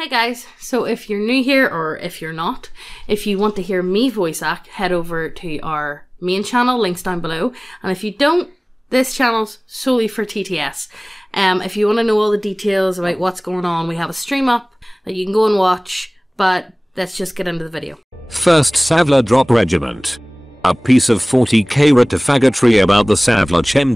Hey guys, so if you're new here or if you're not, if you want to hear me voice act, head over to our main channel, links down below. And if you don't, this channel's solely for TTS. Um, if you want to know all the details about what's going on, we have a stream up that you can go and watch, but let's just get into the video. First Savlar Drop Regiment. A piece of 40k faggotry about the Savlar Chem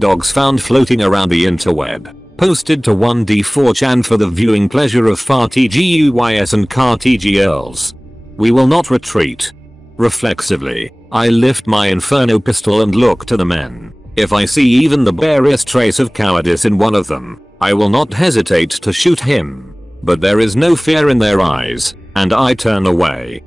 dogs found floating around the interweb. Posted to 1d4chan for the viewing pleasure of far TGUYS and car TGLs. We will not retreat. Reflexively, I lift my inferno pistol and look to the men. If I see even the barest trace of cowardice in one of them, I will not hesitate to shoot him. But there is no fear in their eyes, and I turn away,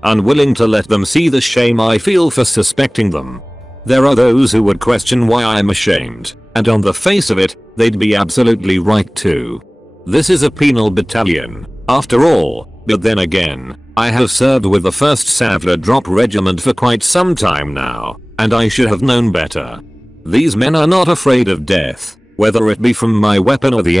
unwilling to let them see the shame I feel for suspecting them. There are those who would question why I'm ashamed, and on the face of it, they'd be absolutely right too. This is a penal battalion, after all, but then again, I have served with the 1st Savlar Drop Regiment for quite some time now, and I should have known better. These men are not afraid of death, whether it be from my weapon or the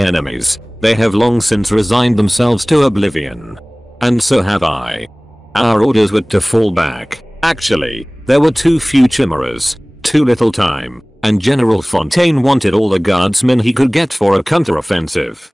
enemy's, they have long since resigned themselves to oblivion. And so have I. Our orders were to fall back, actually, there were few chimeras, too little time, and General Fontaine wanted all the guardsmen he could get for a counter-offensive.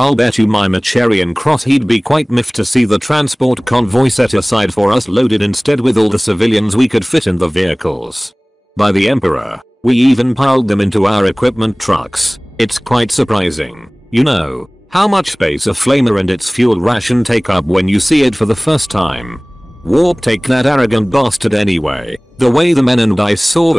I'll bet you my Macharian cross he'd be quite miffed to see the transport convoy set aside for us loaded instead with all the civilians we could fit in the vehicles. By the Emperor, we even piled them into our equipment trucks. It's quite surprising, you know, how much space a flamer and its fuel ration take up when you see it for the first time. Warp take that arrogant bastard anyway, the way the men and I saw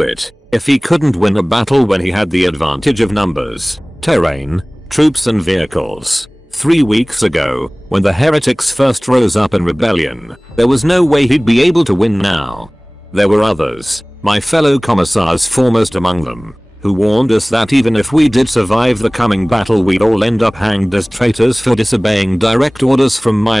it, if he couldn't win a battle when he had the advantage of numbers, terrain, troops and vehicles. Three weeks ago, when the heretics first rose up in rebellion, there was no way he'd be able to win now. There were others, my fellow commissars foremost among them, who warned us that even if we did survive the coming battle we'd all end up hanged as traitors for disobeying direct orders from my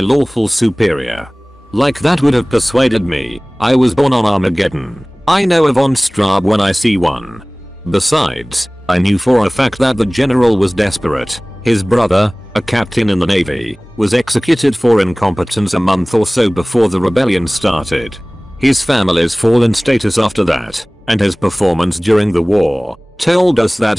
lawful superior. Like that would have persuaded me. I was born on Armageddon. I know a von Strab when I see one. Besides, I knew for a fact that the general was desperate. His brother, a captain in the navy, was executed for incompetence a month or so before the rebellion started. His family's fallen status after that, and his performance during the war, told us that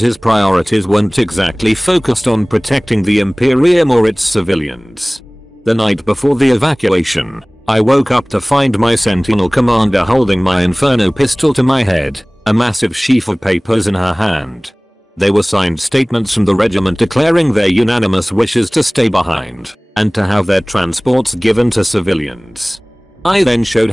his priorities weren't exactly focused on protecting the Imperium or its civilians. The night before the evacuation, I woke up to find my sentinel commander holding my inferno pistol to my head, a massive sheaf of papers in her hand. They were signed statements from the regiment declaring their unanimous wishes to stay behind, and to have their transports given to civilians. I then showed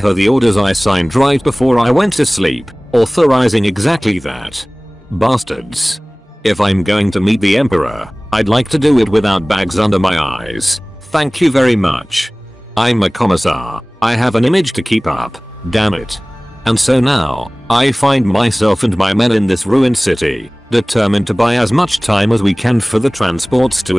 her the orders I signed right before I went to sleep, authorizing exactly that. Bastards. If I'm going to meet the Emperor, I'd like to do it without bags under my eyes. Thank you very much. I'm a commissar. I have an image to keep up. Damn it. And so now, I find myself and my men in this ruined city, determined to buy as much time as we can for the transports to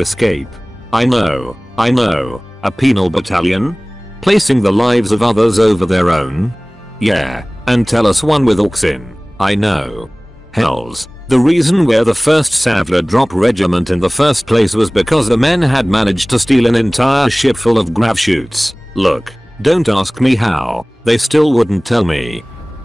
escape. I know, I know, a penal battalion? Placing the lives of others over their own? Yeah, and tell us one with Auxin. I know. Hells, the reason we're the first Savlar drop regiment in the first place was because the men had managed to steal an entire ship full of grav chutes. Look, don't ask me how, they still wouldn't tell me.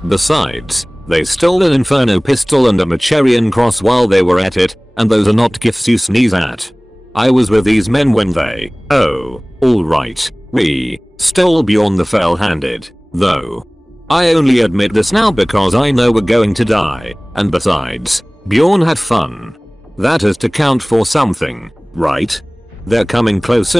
Besides, they stole an Inferno pistol and a Macharian cross while they were at it, and those are not gifts you sneeze at. I was with these men when they, oh, alright, we, stole Bjorn the Fell-Handed, though. I only admit this now because I know we're going to die, and besides, Bjorn had fun. That is to count for something, right? They're coming closer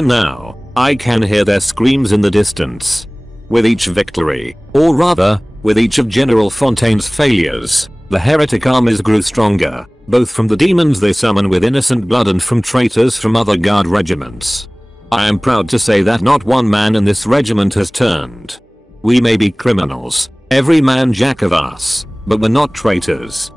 now. I can hear their screams in the distance. With each victory, or rather, with each of General Fontaine's failures, the heretic armies grew stronger, both from the demons they summon with innocent blood and from traitors from other guard regiments. I am proud to say that not one man in this regiment has turned. We may be criminals, every man jack of us, but we're not traitors.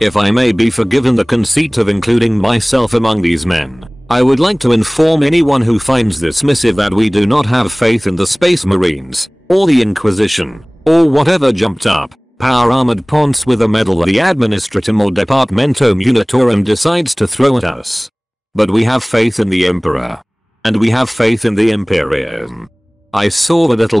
If I may be forgiven the conceit of including myself among these men, I would like to inform anyone who finds this missive that we do not have faith in the Space Marines, or the Inquisition, or whatever jumped up, power armored ponce with a medal the Administratum or Departamento Munitorum decides to throw at us. But we have faith in the Emperor. and we have faith in the Imperium. I saw the little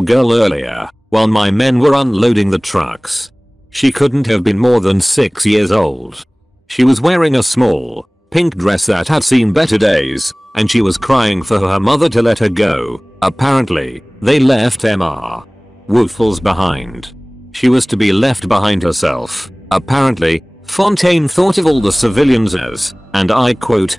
girl earlier, while my men were unloading the trucks. She couldn't have been more than 6 years old. She was wearing a small, pink dress that had seen better days, and she was crying for her mother to let her go. Apparently, they left MR. Woofles behind. She was to be left behind herself. Apparently, Fontaine thought of all the civilians as, and I quote,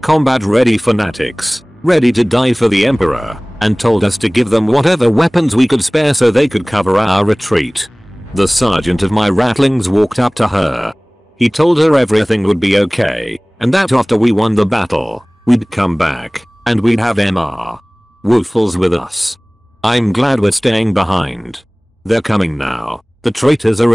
combat ready fanatics, ready to die for the Emperor, and told us to give them whatever weapons we could spare so they could cover our retreat. The sergeant of my ratlings walked up to her. He told her everything would be okay, and that after we won the battle, we'd come back, and we'd have MR. Woofles with us. I'm glad we're staying behind. They're coming now. The traitors are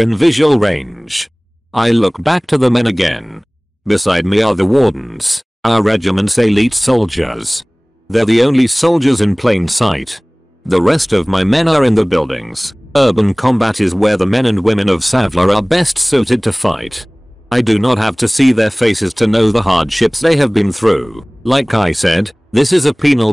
in visual range. I look back to the men again. Beside me are the wardens, our regiment's elite soldiers. They're the only soldiers in plain sight. The rest of my men are in the buildings. Urban combat is where the men and women of Savlar are best suited to fight. I do not have to see their faces to know the hardships they have been through. Like I said, this is a penal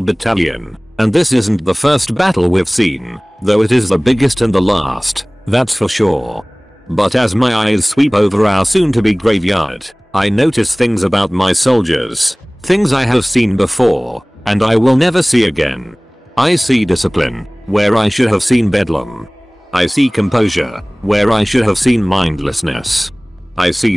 battalion, and this isn't the first battle we've seen, though it is the biggest and the last, that's for sure. But as my eyes sweep over our soon-to-be graveyard, I notice things about my soldiers, things I have seen before, and I will never see again. I see discipline, where I should have seen bedlam. I see composure, where I should have seen mindlessness. I see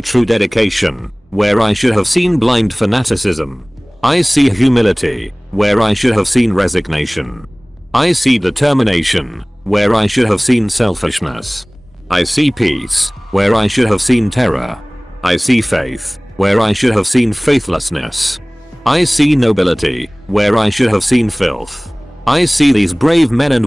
true dedication, where I should have seen blind fanaticism. I see humility, where I should have seen resignation. I see determination, where I should have seen selfishness. I see peace, where I should have seen terror. I see faith, where I should have seen faithlessness. I see nobility, where I should have seen filth. I see these brave men and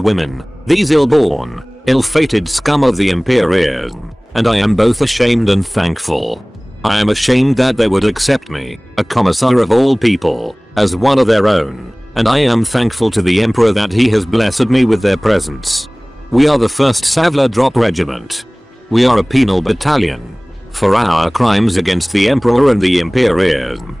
women, these ill-born, ill-fated scum of the Imperium, and I am both ashamed and thankful. I am ashamed that they would accept me, a commissar of all people, as one of their own, and I am thankful to the Emperor that he has blessed me with their presence. We are the 1st Savlar Drop Regiment. We are a penal battalion. For our crimes against the Emperor and the Imperium,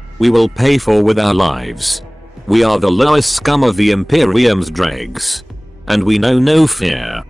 we will pay for with our lives. We are the lowest scum of the Imperium's dregs. And we know no fear.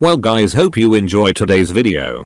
Well guys hope you enjoy today's video.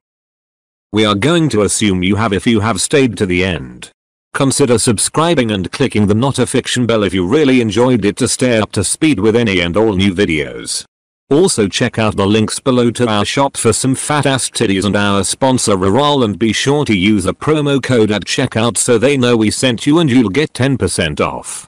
We are going to assume you have if you have stayed to the end. Consider subscribing and clicking the notification bell if you really enjoyed it to stay up to speed with any and all new videos. Also check out the links below to our shop for some fat ass titties and our sponsor Reroll and be sure to use a promo code at checkout so they know we sent you and you'll get 10% off.